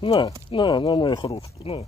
На, на, на мою хрустку, на.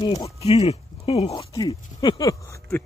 Ух ты, ух ты, ух ты.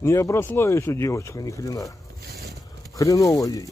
Не обросла еще девочка ни хрена. Хреново ей.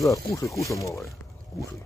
Да, кушай, кушай, малая. Кушай.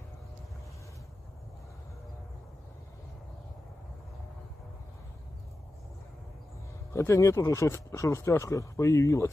Хотя нет, уже шерст- шерстяшка появилась.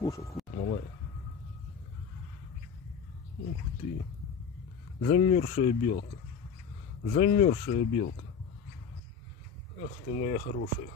Кушай, кушай, малая. Ух ты. Замерзшая белка. Замерзшая белка. Ах ты моя хорошая.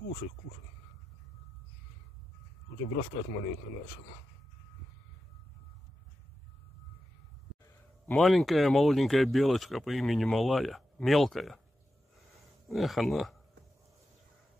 Кушай, кушай. Хоть обрастать маленько начала. Маленькая молоденькая белочка по имени Малая, мелкая. Эх, она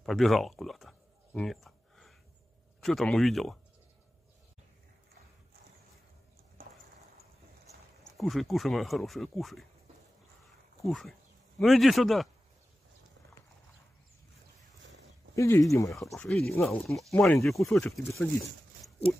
побежала куда-то. Нет. Что там увидела? Кушай, кушай, моя хорошая, кушай. Кушай. Ну иди сюда. Иди, иди, моя хорошая, иди. На, вот маленький кусочек тебе садись. Ой.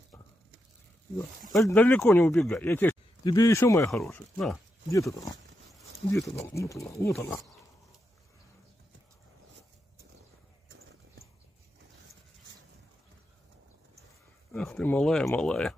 Да. Дал- Далеко не убегай. Я тебе... Тебе еще, моя хорошая. На, где ты там? Где ты там? Вот она, вот она. Ах ты, малая, малая.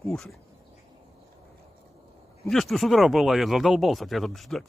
Кушай. Где ж ты с утра была? Я задолбался тебя тут ждать.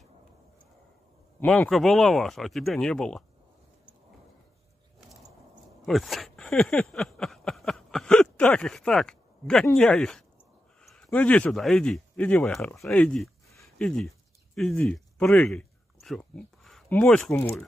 Мамка была ваша, а тебя не было. Вот. Так их, так. Гоняй их. Ну иди сюда, иди. Иди, моя хорошая, иди. Иди, иди, прыгай. Что, моську мою.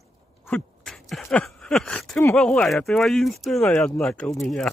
Ах ты малая, ты воинственная, однако, у меня.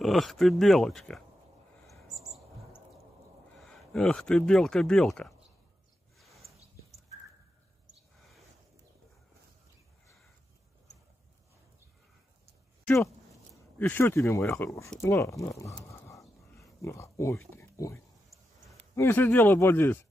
Ах ты, белочка. Ах ты, белка-белка. Все, еще тебе, моя хорошая. На, на, на, на, на. Ой ты, ой. Ну и сидела бы здесь,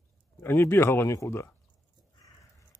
а не бегала никуда.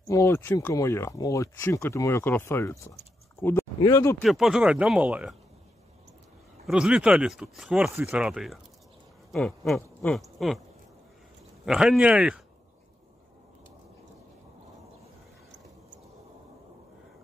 Молодчинка моя, молодчинка ты моя красавица. Куда? Не дадут тебе пожрать, да, малая? Разлетались тут скворцы сратые. А, а, а, а. Гоняй их.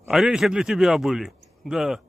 Орехи для тебя были, да.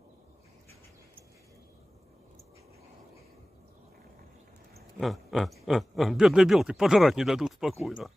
А, а, а, а. Бедной белке пожрать не дадут спокойно.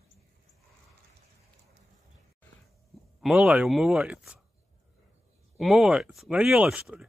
Малая умывается. Умывается. Наелась, что ли?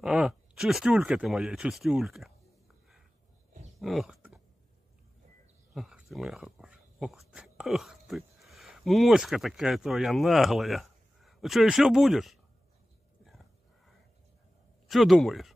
А, чистюлька ты моя, чистюлька. Ах ты. Ах ты моя хорошая. Ах ты, ах ты. Моська такая твоя наглая. Ну что, еще будешь? Что думаешь?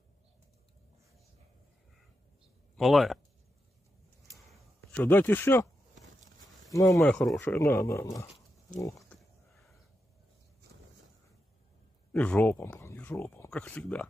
Малая. Что, дать еще? На, моя хорошая, на, на, на. Ух ты. И жопом, и жопом, как всегда.